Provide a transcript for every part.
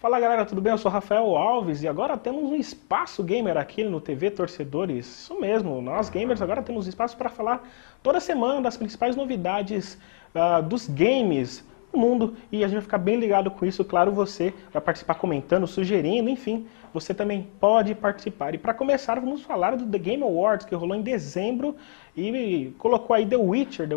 Fala galera, tudo bem? Eu sou Rafael Alves e agora temos um espaço gamer aqui no TV Torcedores. Isso mesmo, nós gamers agora temos espaço para falar toda semana das principais novidades uh, dos games no mundo e a gente vai ficar bem ligado com isso. Claro, você vai participar comentando, sugerindo, enfim, você também pode participar. E para começar, vamos falar do The Game Awards que rolou em dezembro e colocou aí The Witcher, The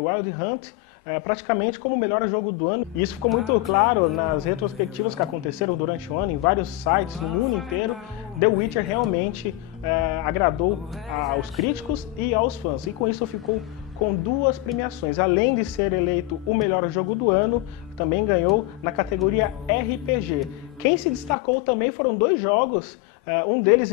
Wild Hunt é, praticamente como o melhor jogo do ano. E isso ficou muito claro nas retrospectivas que aconteceram durante o ano, em vários sites no mundo inteiro. The Witcher realmente é, agradou aos críticos e aos fãs. E com isso ficou com duas premiações. Além de ser eleito o melhor jogo do ano, também ganhou na categoria RPG. Quem se destacou também foram dois jogos, é, um deles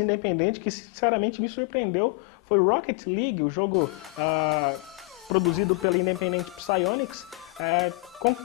independente, que sinceramente me surpreendeu, foi Rocket League, o jogo uh, produzido pela independente Psyonix, é,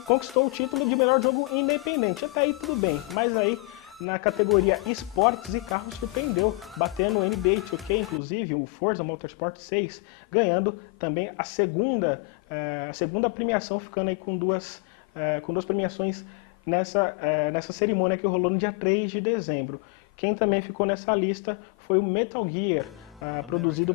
conquistou o título de melhor jogo independente. Até aí tudo bem, mas aí na categoria esportes e carros surpreendeu, batendo o NBA 2K, inclusive o Forza Motorsport 6, ganhando também a segunda, é, a segunda premiação, ficando aí com duas, é, com duas premiações nessa, é, nessa cerimônia que rolou no dia 3 de dezembro. Quem também ficou nessa lista foi o Metal Gear, ah, produzido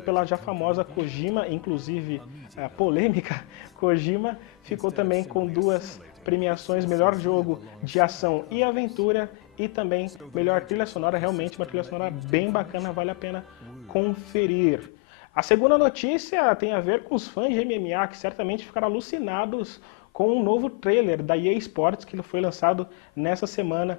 pela já famosa Kojima, inclusive a polêmica Kojima, ficou também com duas premiações, melhor jogo de ação e aventura e também melhor trilha sonora, realmente uma trilha sonora bem bacana, vale a pena conferir. A segunda notícia tem a ver com os fãs de MMA que certamente ficaram alucinados com um novo trailer da EA Sports que foi lançado nessa semana,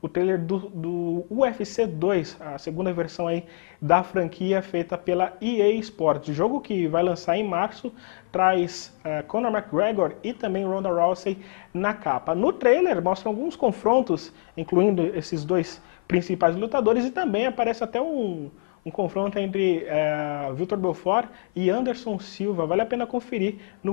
o trailer do, do UFC 2, a segunda versão aí da franquia feita pela EA Sports. jogo que vai lançar em março traz uh, Conor McGregor e também Ronda Rousey na capa. No trailer mostra alguns confrontos, incluindo esses dois principais lutadores e também aparece até um, um confronto entre uh, Vitor Belfort e Anderson Silva. Vale a pena conferir no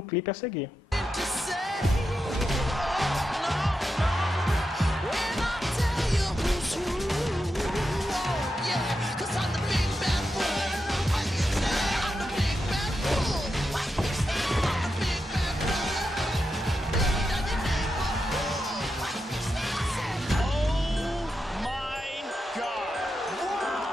clipe a seguir.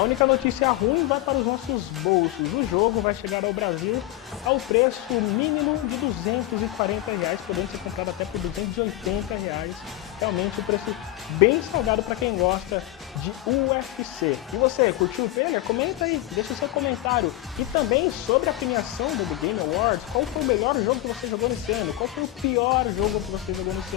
A única notícia ruim vai para os nossos bolsos. O jogo vai chegar ao Brasil ao preço mínimo de 240 reais, podendo ser comprado até por 280 reais. Realmente um preço bem salgado para quem gosta de UFC. E você, curtiu o trailer? Comenta aí, deixa o seu comentário. E também sobre a premiação do Game Awards, qual foi o melhor jogo que você jogou nesse ano? Qual foi o pior jogo que você jogou nesse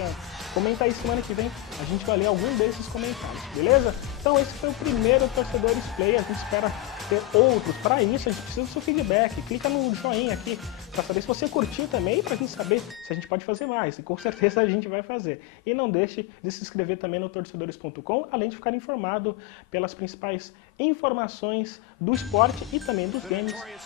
ano? Comenta aí semana que vem, a gente vai ler algum desses comentários, beleza? Então esse foi o primeiro Torcedores Play, a gente espera ter outros. Para isso, a gente precisa do seu feedback. Clica no joinha aqui para saber se você curtiu também, para a gente saber se a gente pode fazer mais. E com certeza a gente vai fazer. E não deixe de se inscrever também no torcedores.com, além de ficar informado pelas principais informações do esporte e também dos games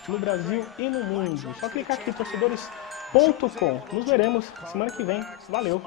no Brasil e no mundo. Só clicar aqui torcedores.com. Nos veremos semana que vem. Valeu!